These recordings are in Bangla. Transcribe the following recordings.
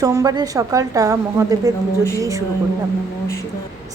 সোমবারের সকালটা মহাদেবের পুজো দিয়েই শুরু করলাম।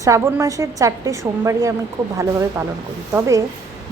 শ্রাবণ মাসের চারটে সোমবারই আমি খুব ভালোভাবে পালন করি। তবে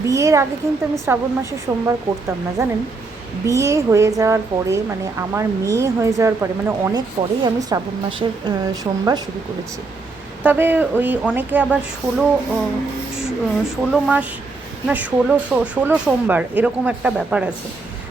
বিয়ের আগে কিন্তু আমি শ্রাবণ মাসের সোমবার করতাম না, জানেন? বিয়ে হয়ে যাওয়ার পরে মানে আমার মেয়ে হয়ে যাওয়ার পরে মানে অনেক পরেই আমি শ্রাবণ মাসের সোমবার শুরু করেছি। তবে ওই অনেকে আবার ষোলো ষোলো মাস না, ষোলো ষোলো সোমবার এরকম একটা ব্যাপার আছে।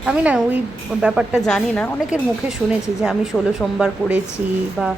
আমি না ওই ব্যাপারটা জানি না। অনেকের মুখে শুনেছি যে আমি ষোলো সোমবার করেছি বা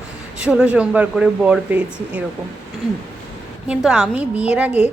ষোলো সোমবার করে বর পেয়েছি, এরকম। কিন্তু আমি বিয়ের আগে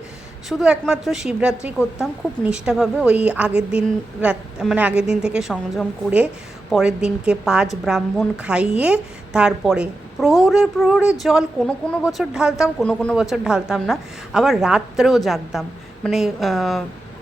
শুধু একমাত্র শিবরাত্রি করতাম, খুব নিষ্ঠাভাবে ওই আগের দিন রাত মানে আগের দিন থেকে সংযম করে পরের দিনকে পাঁচ ব্রাহ্মণ খাইয়ে তারপরে প্রহরে প্রহরে জল কোনো কোনো বছর ঢালতাম, কোনো কোনো বছর ঢালতাম না, আবার রাত্রেও জাগতাম। মানে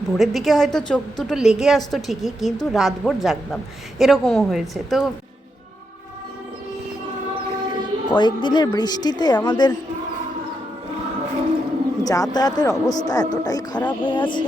ভোরের দিকে হয়তো চোখ দুটো লেগে আসতো ঠিকই, কিন্তু রাতভর জাগতাম এরকমও হয়েছে। তো কয়েকদিনের বৃষ্টিতে আমাদের যাতায়াতের অবস্থা এতটাই খারাপ হয়ে আছে।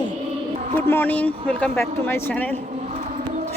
Good morning welcome back to my channel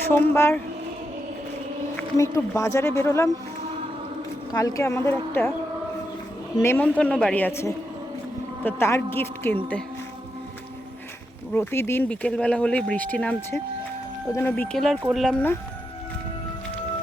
সোমবার আমি একটু বাজারে বেরোলাম। কালকে আমাদের একটা নেমন্তন্ন বাড়ি আছে। তো তার গিফট কিনতে। প্রতিদিন বিকেলবেলা হলেই বৃষ্টি নামছে, ওই জন্য বিকেল আর করলাম না।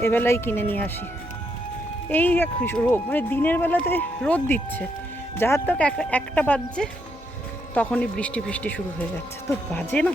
এবেলাই কিনে নিয়ে আসি। এই এক রোগ মানে দিনের বেলাতে রোদ দিচ্ছে। তক এক- একটা বাজছে, তখনই বৃষ্টি ফৃষ্টি শুরু হয়ে যাচ্ছে। তো বাজে না?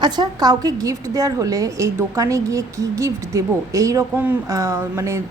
আচ্ছা কাউকে গিফট দেওয়ার হলে এই দোকানে গিয়ে কি গিফট দেব? এই রকম মানে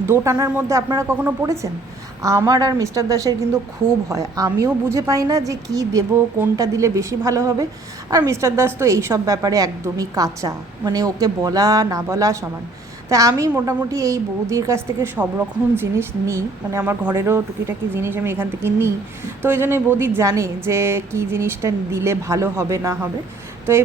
দো টানার মধ্যে আপনারা কখনো পড়েছেন? আমার আর মিস্টার দাসের কিন্তু খুব হয় আমিও বুঝে পাই না যে কি দেব, কোনটা দিলে বেশি ভালো হবে। আর মিস্টার দাস তো এইসব ব্যাপারে একদমই কাঁচা। মানে ওকে বলা, না বলা সমান। তাই আমি মোটামুটি এই বৌদির কাছ থেকে সব রকম জিনিস নিই। মানে আমার ঘরেরও টুকিটাকি জিনিস আমি এখান থেকে নিই। তো ওই জন্য এই বৌদি জানে যে কি জিনিসটা দিলে ভালো হবে, না হবে। তো এই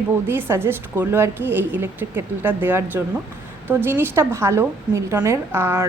বৌদি সাজেস্ট করল আর কি এই ইলেকট্রিক কেটেলটা দেওয়ার জন্য। তো জিনিসটা ভালো মিল্টনের। আর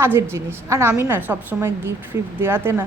কাজের জিনিস। আর আমি না সবসময় গিফট ফিফট দেওয়াতে না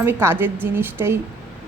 আমি কাজের জিনিসটাই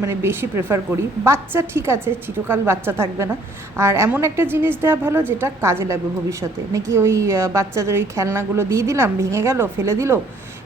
মানে বেশি প্রেফার করি। বাচ্চা ঠিক আছে, চিরকাল বাচ্চা থাকবে না। আর এমন একটা জিনিস দেওয়া ভালো যেটা কাজে লাগবে ভবিষ্যতে। নাকি ওই বাচ্চাদের ওই খেলনাগুলো দিয়ে দিলাম, ভেঙে গেল, ফেলে দিল?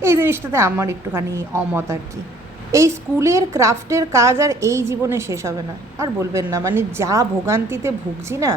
এই জিনিসটাতে আমার একটুখানি অমত আর কি। এই স্কুলের ক্রাফটের কাজ আর এই জীবনে শেষ হবে না। আর বলবেন না মানে যা ভোগান্তিতে ভুগছি না,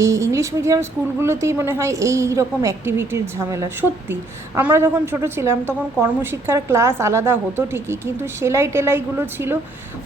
এই ইংলিশ মিডিয়াম স্কুলগুলোতেই মনে হয় এই রকম অ্যাক্টিভিটির ঝামেলা। সত্যি, আমরা যখন ছোট ছিলাম তখন কর্মশিক্ষার ক্লাস আলাদা হতো ঠিকই, কিন্তু সেলাই টেলাইগুলো ছিল,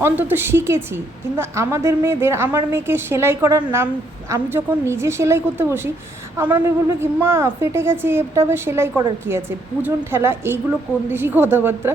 অন্তত শিখেছি। কিন্তু আমাদের মেয়েদের, আমার মেয়েকে সেলাই করার নাম, আমি যখন নিজে সেলাই করতে বসি আমার মেয়ে বলল কি, মা, ফেটে গেছে এটা আবার সেলাই করার কি আছে? পুজন, ঠেলা, এইগুলো কোন দেশি কথাবার্তা?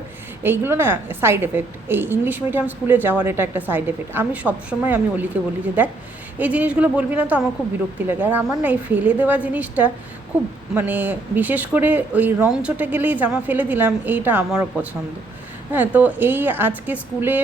এইগুলো না সাইড এফেক্ট এই ইংলিশ মিডিয়াম স্কুলে যাওয়ার এটা একটা সাইড এফেক্ট আমি সবসময় আমি অলিকে বলি যে, দেখ, এই জিনিসগুলো বলবি না তো আমার খুব বিরক্তি লাগে। আর আমার না এই ফেলে দেওয়া জিনিসটা খুব মানে বিশেষ করে ওই রং চটে গেলেই জামা ফেলে দিলাম, এইটা আমারও পছন্দ। হ্যাঁ তো এই আজকে স্কুলে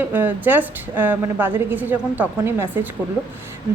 জাস্ট মানে বাজারে গেছি যখন তখনই মেসেজ করল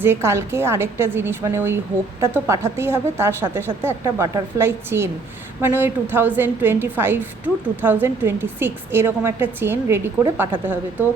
যে কালকে আরেকটা জিনিস মানে ওই হোপটা তো পাঠাতেই হবে, তার সাথে সাথে একটা বাটারফ্লাই চেন মানে ওই two thousand twenty five to two thousand twenty six এরকম একটা চেন রেডি করে পাঠাতে হবে। তো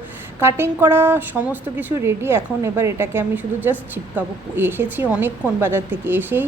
কাটিং করা সমস্ত কিছু রেডি এখন এবার এটাকে আমি শুধু জাস্ট চিপকাবো এসেছি অনেকক্ষণ বাজার থেকে এসেই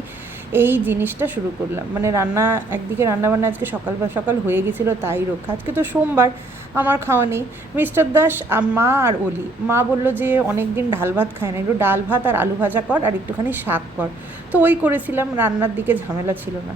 এই জিনিসটা শুরু করলাম। মানে রান্না, একদিকে রান্নাবান্না আজকে সকাল বা সকাল হয়ে গেছিল, তাই রক্ষা। আজকে তো সোমবার, আমার খাওয়া নেই। মিস্টার দাস মা আর অলি। মা বলল যে অনেক দিন ডাল ভাত খায় না। একটু ডাল ভাত আর আলু ভাজা কর আর একটুখানি শাক কর। তো ওই করেছিলাম, রান্নার দিকে ঝামেলা ছিল না।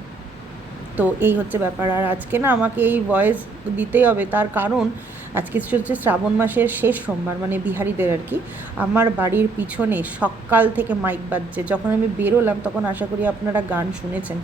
তো এই হচ্ছে ব্যাপার। আর আজকে না আমাকে এই ভয়েস দিতেই হবে। তার কারণ আজকে চলছে শ্রাবণ মাসের শেষ সোমবার মানে বিহারিদের আর কি। আমার বাড়ির পিছনে সকাল থেকে মাইক বাজছে। যখন আমি বেরোলাম, তখন আশা করি আপনারা গান শুনেছেন।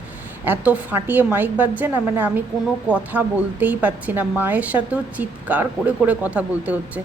এত ফাটিয়ে মাইক বাজছে না মানে আমি কোনো কথা বলতেই পাচ্ছি না। মায়ের সাথেও চিৎকার করে করে কথা বলতে হচ্ছে।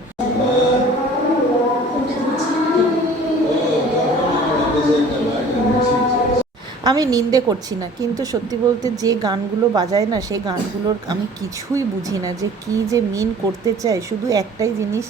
আমি নিন্দে করছি না, কিন্তু সত্যি বলতে যে গানগুলো বাজায় না, সেই গানগুলোর আমি কিছুই বুঝি না যে কি যে মিন করতে চায়। শুধু একটাই জিনিস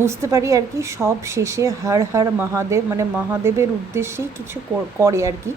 বুঝতে পারি আর কি, সব শেষে হর হর মহাদেব মানে মহাদেবের উদ্দেশ্যেই কিছু করে আর কি।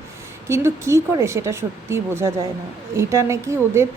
কিন্তু কি করে সেটা সত্যিই বোঝা যায় না। এটা নাকি ওদের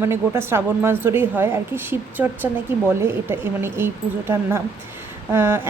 মানে গোটা শ্রাবণ মাস ধরেই হয়। আর কি শিবচর্চা নাকি বলে এটা মানে এই পুজোটার নাম।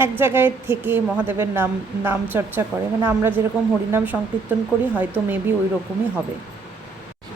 এক জায়গায় থেকে মহাদেবের নাম নাম চর্চা করে। মানে আমরা যেরকম হরিনাম সংকীর্তন করি, হয়তো মেবি ওই রকমই হবে।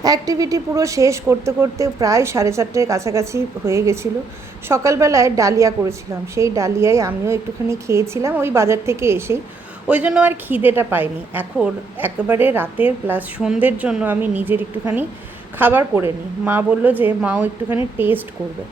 অ্যাক্টিভিটি পুরো শেষ করতে করতে প্রায় সাড়ে চারটের কাছাকাছি হয়ে গেছিল। সকালবেলায় ডালিয়া করেছিলাম। সেই ডালিয়ায় আমিও একটুখানি খেয়েছিলাম, ওই বাজার থেকে এসেই। ওই জন্য আর খিদেটা পাইনি। এখন একেবারে রাতের প্লাস সন্ধ্যের জন্য আমি নিজের একটুখানি খাবার করে নিই। মা বলল যে, মাও একটুখানি টেস্ট করবে।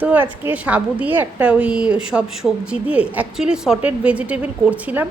তো আজকে সাবু দিয়ে একটা ওই সব সবজি দিয়ে অ্যাকচুয়ালি সটেড ভেজিটেবিল করছিলাম।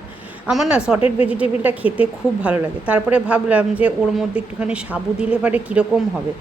আমার না সটেড ভেজিটেবিলটা খেতে খুব ভালো লাগে। তারপরে ভাবলাম যে ওর মধ্যে একটুখানি সাবু দিলে পারে কীরকম হবে?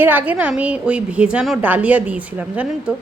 এর আগে না আমি ওই ভেজানো ডালিয়া দিয়েছিলাম, জানেন তো?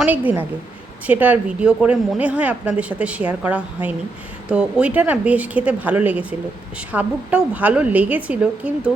অনেক দিন আগে সেটার ভিডিও করে মনে হয় আপনাদের সাথে শেয়ার করা হয়নি। তো ওইটা না বেশ খেতে ভালো লেগেছিলো। সাবুকটাও ভালো লেগেছিল, কিন্তু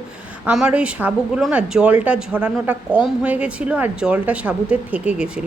আমার ওই সাবুগুলো না জলটা ঝরানোটা কম হয়ে গেছিল আর জলটা সাবুতে থেকে গেছিল।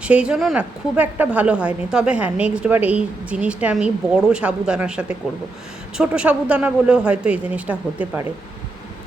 সেই জন্য না খুব একটা ভালো হয়নি। তবে হ্যাঁ নেক্সট বার এই জিনিসটা আমি বড় সাবুদানার সাথে করব। ছোট সাবুদানা বলেও হয়তো এই জিনিসটা হতে পারে।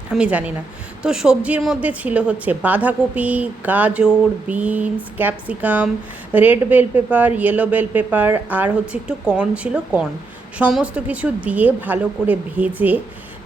আমি জানি না। তো সবজির মধ্যে ছিল হচ্ছে বাঁধাকপি, গাজর, beans, capsicum, red bell pepper yellow bell pepper আর হচ্ছে একটু কর্ন ছিল কর্ন সমস্ত কিছু দিয়ে ভালো করে ভেজে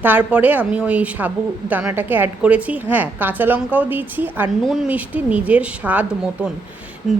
তারপরে আমি ওই সাবু দানাটাকে অ্যাড করেছি। হ্যাঁ কাঁচা লঙ্কাও দিয়েছি আর নুন মিষ্টি নিজের স্বাদ মতন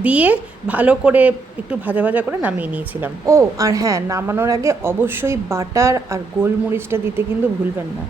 দিয়ে ভালো করে একটু ভাজা ভাজা করে নামিয়ে নিয়েছিলাম। ও, আর হ্যাঁ নামানোর আগে অবশ্যই বাটার আর গোলমরিচটা দিতে কিন্তু ভুলবেন না।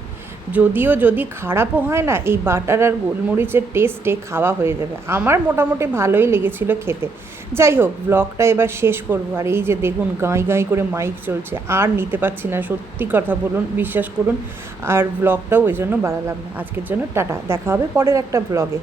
যদিও যদি খারাপও হয় না, এই বাটার আর গোলমরিচের টেস্টে খাওয়া হয়ে যাবে। আমার মোটামুটি ভালোই লেগেছিল খেতে। যাই হোক ব্লগটা এবার শেষ করব। আর এই যে দেখুন, গাঁই গাঁই করে মাইক চলছে। আর নিতে পারছি না, সত্যি কথা বলুন, বিশ্বাস করুন। আর ব্লগটাও ওই জন্য বাড়ালাম না। আজকের জন্য টাটা। দেখা হবে পরের একটা ব্লগে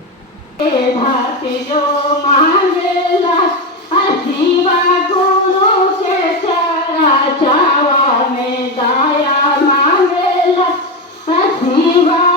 Shiva.